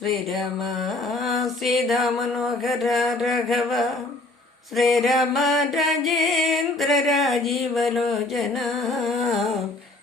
ശ്രീരാമ സീതാമനോഹര രഘവ ശ്രീരാമ രാജേന്ദ്ര രാജീവലോചന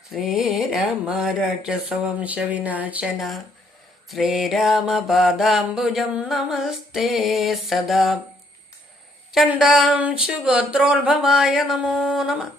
ശ്രീരാമ രാക്ഷസവംശ വിനാശന ശ്രീരാമ പാദാംബുജം നമസ്തേ സദാ. ചണ്ടാംശുഗോത്രോത്ഭവായ നമോ നമ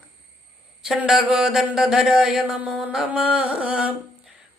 ചണ്ഡഗോദണ്ഡധരായ നമോ നമ.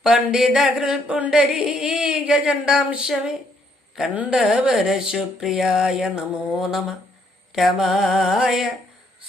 പണ്ഡിതകൃൽ പുണ്ടരീക ചണ്ടാംശമേ കണ്ഠവരശുപ്രിയായ നമോ നമ. രമായ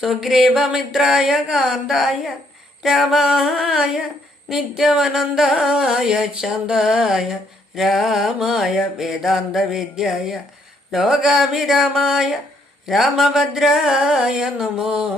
സുഗ്രീവമിത്രായ കാന്തായ. രമായ നിത്യമനന്തായ ശാന്തായ. രാമായ വേദാന്ത വിദ്യായ ലോകാഭിരാമായ രാമഭദ്രായ നമോ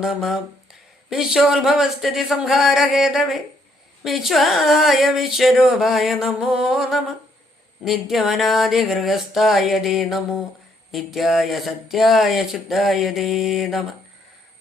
നമ. വിശ്വോത്ഭവസ്ഥിതി സംഹാരഹേതവേ. വിശ്വായ വിശ്വരൂപായ നമോ നമ. നിത്യമനാദിഗൃഹസ്ഥായ ദേ നമോ. നിത്യായ സത്യായ ശുദ്ധായ ദേ നമ.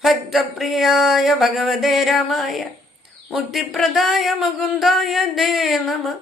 ഭക്തപ്രിയായ ഭഗവതേ രാമായ മുക്തിപ്രദായ മുകുന്ദായ ദേ നമ.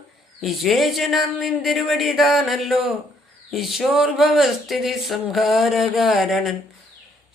വിശ്വേശനം നിന്തിരുവടിതാനല്ലോ വിശ്വോത്ഭവസ്ഥിതി സംഹാരകാരണൻ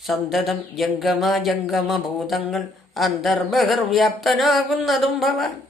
സന്തതം ജംഗമ ജംഗമ ഭൂതങ്ങൾ അന്തർബഹിർവ്യാപ്തനാകുന്നതും ഭവാൻ.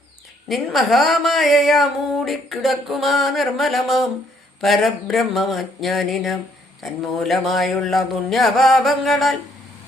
നിൻ മഹാമായയാ മൂടിക്കിടക്കുമാ നിർമ്മലമാം. പരബ്രഹ്മജ്ഞാനിനം തന്മൂലമായുള്ള പുണ്യപാപങ്ങളാൽ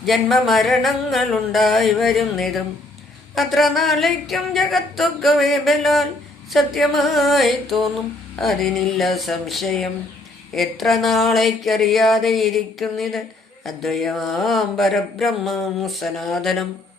ജന്മമരണങ്ങളുണ്ടായി വരുന്നിതും അത്ര നാളേക്കും ജഗത്തൊക്കെ ബലാൽ സത്യമായി തോന്നും. അതിനില്ല സംശയം. എത്ര നാളേക്കറിയാതെ ഇരിക്കുന്നിത് അദ്വയമാം പരബ്രഹ്മം സനാതനം.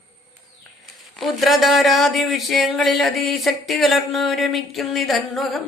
പുത്രധാരാദി വിഷയങ്ങളിൽ അതിശക്തി കലർന്നു രമിക്കുന്നിതന്വകം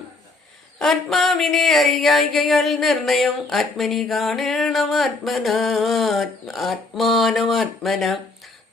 ആത്മാവിനെ അറിയായികയാൽ നിർണയം. ആത്മനി കാണണം ആത്മന ആത്മാനമാത്മന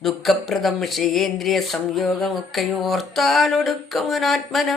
ദുഃഖപ്രദം വിഷയേന്ദ്രിയ സംയോഗമൊക്കെയും ഓർത്താലൊടുക്കുമനാത്മന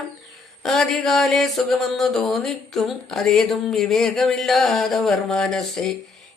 ആദ്യകാലെ സുഖമെന്ന് തോന്നിക്കും. അതേതും വിവേകമില്ലാതവർ വർമാനസേ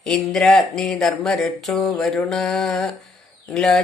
ഇന്ദ്രാഗ്നി ധർമ്മരക്ഷോ വരുണ.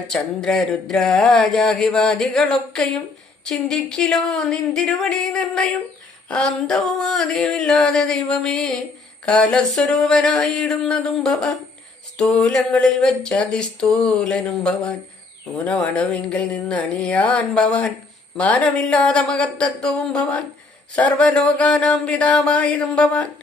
ചന്ദ്രരുദ്രാജാഹിവാദികളൊക്കെയും ചിന്തിക്കിലോ നിന്തിരുവടി നിർണയം? അന്തവും ആദ്യമില്ലാതെ ദൈവമേ കാലസ്വരൂപനായിടുന്നതും ഭവാൻ. സ്ഥൂലങ്ങളിൽ വെച്ച അതിസ്ഥൂലനും ഭവാൻ. നൂനമണുവെങ്കിൽ നിന്ന് അണിയാൻ ഭവാൻ. മാനമില്ലാതെ മഹത്തത്വവും ഭവാൻ. സർവലോകാനാം പിതാവായതും ഭവാൻ.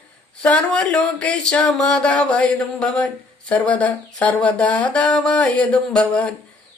സർവലോകേശ മാതാവായതും ഭവാൻ. സർവദാ സർവദാതാവായതും ഭവാൻ.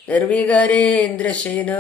നിർവികാരേന്ദ്രശേന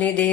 നിധി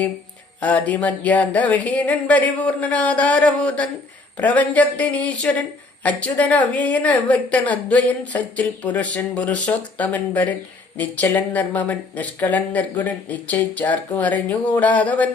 ആദിമധ്യാന്തവിഹീനൻ പരിപൂർണനാധാരഭൂതൻ പ്രപഞ്ചത്തിനീശ്വരൻ അച്യുതൻ അവ്യയൻ അവ്യക്തൻ അദ്വയൻ സച്ചിൽ പുരുഷൻ പുരുഷോത്തമൻ വരൻ നിശ്ചലൻ നിർമ്മമൻ നിഷ്കളൻ നിർഗുണൻ നിശ്ചയിച്ചാർക്കും അറിഞ്ഞുകൂടാതവൻ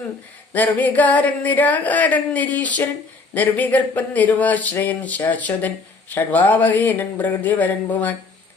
നിർവികാരൻ നിരാകാരൻ നിരീശ്വരൻ നിർവികൽപ്പൻ നിരുവാശ്രയൻ ശാശ്വതൻ ഷഡ്ഭാവഹീനൻ പ്രകൃതിവരൻ പുമാൻ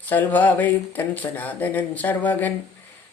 സൽഭാവയുക്തൻ സനാതനൻ സർവകൻ.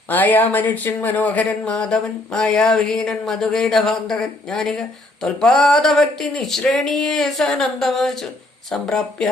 മായാമനുഷ്യൻ മനോഹരൻ മാധവൻ മായാവിഹീനൻ മധുകൈടഭാന്തകൻ ജ്ഞാനിക തൊൽപാദഭക്തി നിശ്രേണിയെ സനന്ദമാശു സംപ്രാപ്യ.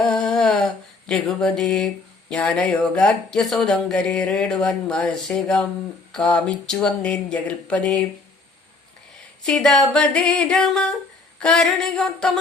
രഘുപതി ജ്ഞാനയോഗാഖ്യസൗധം കരേറിടുവാൻ മനസ്സികം കാമിച്ചു വന്നേൻ ജഗൽപദേ സീതാപതി രാമ കാരുണികോത്തമ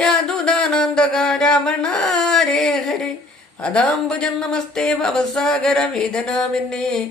യാതുദാനന്ദക രാവണാരേ ഹരേ. അതാംബുജം നമസ്തേ ഭവസാഗര വേദനാമെന്നെ.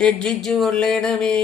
രക്ഷിച്ചു കൊള്ളേണമേ.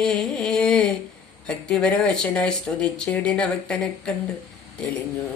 ഭക്തിപരവശനായി സ്തുതിച്ചേടിന ഭക്തനെ കണ്ട് തെളിഞ്ഞു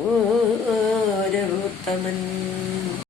രഘുത്തമൻ